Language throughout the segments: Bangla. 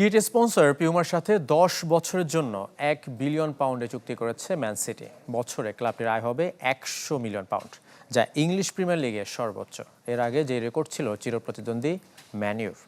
কিট স্পন্সর পিউমার সাথে দশ বছরের জন্য এক বিলিয়ন পাউন্ডে চুক্তি করেছে ম্যান সিটি। বছরে ক্লাবটির আয় হবে একশো মিলিয়ন পাউন্ড, যা ইংলিশ প্রিমিয়ার লিগে সর্বোচ্চ। এর আগে যে রেকর্ড ছিল চিরপ্রতিদ্বন্দ্বী ম্যানিউর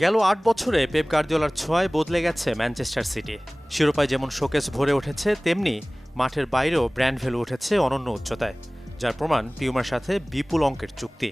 গেল আট বছরে পেপ গার্দিওলার ছোঁয়ায় বদলে গেছে ম্যানচেস্টার সিটি। শিরোপায় যেমন শোকেস ভরে উঠেছে, তেমনি মাঠের বাইরেও ব্র্যান্ড ভ্যালু উঠেছে অনন্য উচ্চতায়, যার প্রমাণ পিউমার সাথে বিপুল অঙ্কের চুক্তি।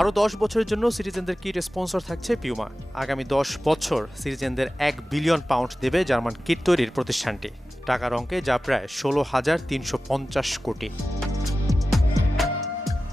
আরও দশ বছরের জন্য সিটিজেনদের কিট স্পন্সর থাকছে পিউমা আগামী দশ বছর সিটিজেনদের এক বিলিয়ন পাউন্ড দেবে জার্মান কিট তৈরির প্রতিষ্ঠানটি। টাকার অঙ্কে যা প্রায় ষোলো হাজার তিনশো পঞ্চাশ কোটি।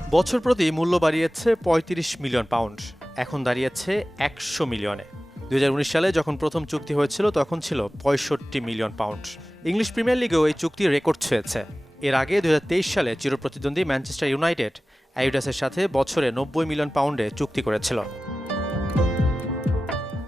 বছর প্রতি মূল্য বাড়িয়েছে পঁয়ত্রিশ মিলিয়ন পাউন্ড। এখন দাঁড়িয়েছে একশো মিলিয়নে। দুই হাজার উনিশ সালে যখন প্রথম চুক্তি হয়েছিল, তখন ছিল পঁয়ষট্টি মিলিয়ন পাউন্ড। ইংলিশ প্রিমিয়ার লিগেও এই চুক্তি রেকর্ড ছুঁয়েছে। এর আগে দুই হাজার তেইশ সালে চিরপ্রতিদ্বন্দ্বী ম্যানচেস্টার ইউনাইটেড অ্যাডিডাসের সাথে বছরে নব্বই মিলিয়ন পাউন্ডে চুক্তি করেছিল।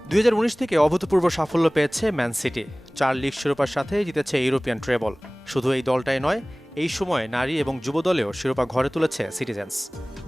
দুই হাজার উনিশ থেকে অভূতপূর্ব সাফল্য পেয়েছে ম্যান সিটি। চার লিগ শিরোপার সাথে জিতেছে ইউরোপিয়ান ট্রেবল। শুধু এই দলটাই নয়, এই সময়ে নারী এবং যুব দলেও শিরোপা ঘরে তুলেছে সিটিজেন্স,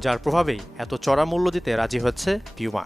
যার প্রভাবেই এত চড়া মূল্য দিতে রাজি হচ্ছে পিউমা।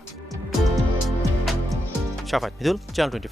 সাফাত মিদুল, চ্যানেল টোয়েন্টি